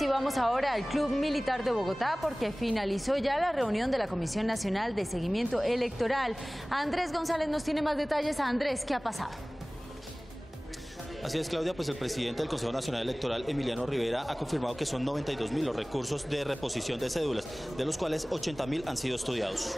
Y vamos ahora al Club Militar de Bogotá porque finalizó ya la reunión de la Comisión Nacional de Seguimiento Electoral. Andrés González nos tiene más detalles. Andrés, ¿qué ha pasado? Así es, Claudia, pues el presidente del Consejo Nacional Electoral, Emiliano Rivera, ha confirmado que son 92 mil los recursos de reposición de cédulas, de los cuales 80 mil han sido estudiados.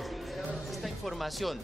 Esta información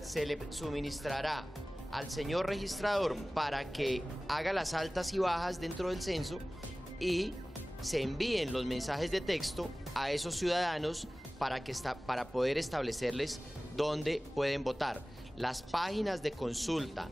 se le suministrará al señor registrador para que haga las altas y bajas dentro del censo y se envíen los mensajes de texto a esos ciudadanos para, que para poder establecerles dónde pueden votar. Las páginas de consulta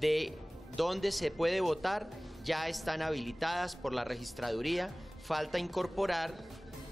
de dónde se puede votar ya están habilitadas por la registraduría. Falta incorporar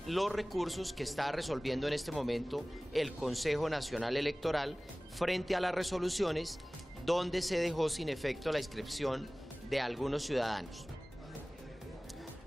los recursos que está resolviendo en este momento el Consejo Nacional Electoral frente a las resoluciones donde se dejó sin efecto la inscripción de algunos ciudadanos.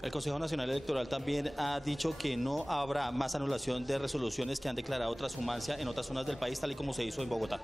El Consejo Nacional Electoral también ha dicho que no habrá más anulación de resoluciones que han declarado transhumancia en otras zonas del país, tal y como se hizo en Bogotá.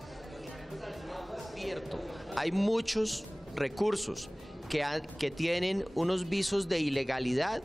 Cierto, hay muchos recursos que, que tienen unos visos de ilegalidad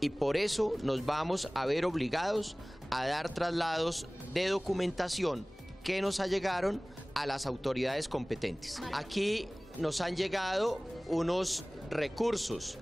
y por eso nos vamos a ver obligados a dar traslados de documentación que nos llegaron a las autoridades competentes. Aquí nos han llegado unos recursos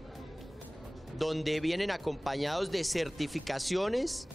donde vienen acompañados de certificaciones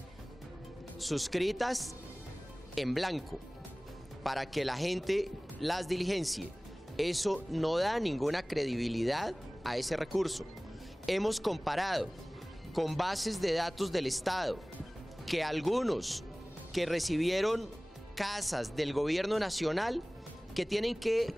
suscritas en blanco para que la gente las diligencie. Eso no da ninguna credibilidad a ese recurso. Hemos comparado con bases de datos del Estado que algunos que recibieron casas del gobierno nacional que tienen que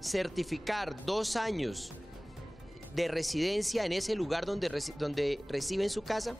certificar dos años de residencia en ese lugar donde, donde reciben su casa,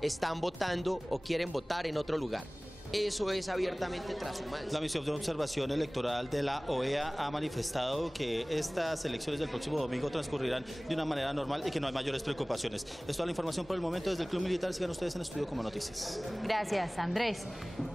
están votando o quieren votar en otro lugar. Eso es abiertamente transhumancia. La misión de observación electoral de la OEA ha manifestado que estas elecciones del próximo domingo transcurrirán de una manera normal y que no hay mayores preocupaciones. Es toda la información por el momento desde el Club Militar. Sigan ustedes en Estudio como Noticias. Gracias, Andrés.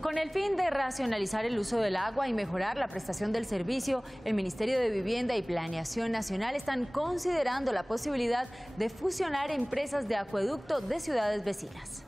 Con el fin de racionalizar el uso del agua y mejorar la prestación del servicio, el Ministerio de Vivienda y Planeación Nacional están considerando la posibilidad de fusionar empresas de acueducto de ciudades vecinas.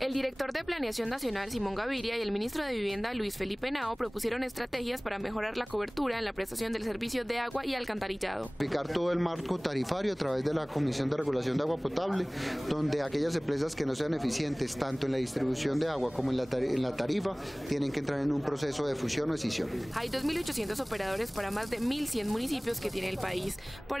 El director de Planeación Nacional, Simón Gaviria, y el ministro de Vivienda, Luis Felipe Nao, propusieron estrategias para mejorar la cobertura en la prestación del servicio de agua y alcantarillado. Aplicar todo el marco tarifario a través de la Comisión de Regulación de Agua Potable, donde aquellas empresas que no sean eficientes tanto en la distribución de agua como en la, en la tarifa tienen que entrar en un proceso de fusión o escisión. Hay 2.800 operadores para más de 1.100 municipios que tiene el país. Por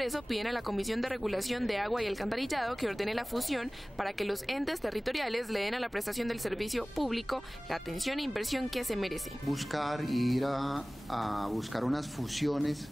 eso piden a la Comisión de Regulación de Agua y Alcantarillado que ordene la fusión para que los entes territoriales le den a prestación del servicio público la atención e inversión que se merece. Buscar ir a buscar unas fusiones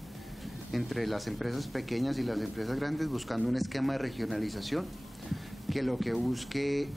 entre las empresas pequeñas y las empresas grandes buscando un esquema de regionalización que lo que busque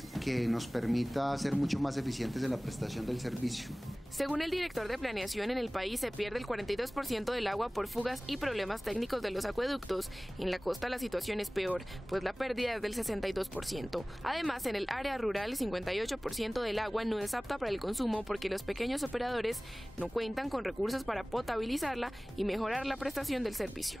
que nos permita ser mucho más eficientes en la prestación del servicio. Según el director de planeación, en el país se pierde el 42% del agua por fugas y problemas técnicos de los acueductos. En la costa la situación es peor, pues la pérdida es del 62%. Además, en el área rural, el 58% del agua no es apta para el consumo porque los pequeños operadores no cuentan con recursos para potabilizarla y mejorar la prestación del servicio.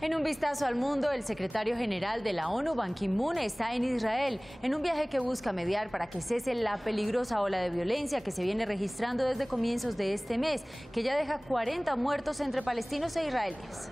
En un vistazo al mundo, el secretario general de la ONU, Ban Ki-moon, está en Israel en un viaje que busca mediar para que cese la peligrosa ola de violencia que se viene registrando desde comienzos de este mes, que ya deja 40 muertos entre palestinos e israelíes.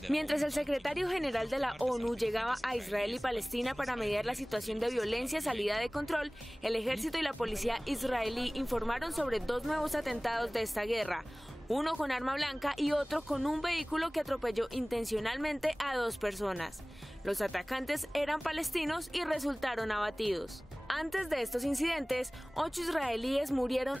Mientras el secretario general de la ONU llegaba a Israel y Palestina para mediar la situación de violencia salida de control, el ejército y la policía israelí informaron sobre dos nuevos atentados de esta guerra uno con arma blanca y otro con un vehículo que atropelló intencionalmente a dos personas. Los atacantes eran palestinos y resultaron abatidos. Antes de estos incidentes, ocho israelíes murieron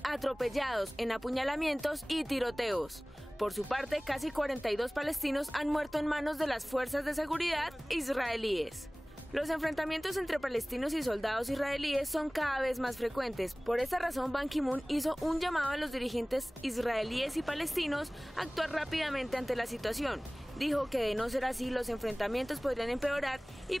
atropellados en apuñalamientos y tiroteos. Por su parte, casi 42 palestinos han muerto en manos de las fuerzas de seguridad israelíes. Los enfrentamientos entre palestinos y soldados israelíes son cada vez más frecuentes. Por esta razón, Ban Ki-moon hizo un llamado a los dirigentes israelíes y palestinos a actuar rápidamente ante la situación. Dijo que de no ser así, los enfrentamientos podrían empeorar y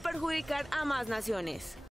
perjudicar a más naciones.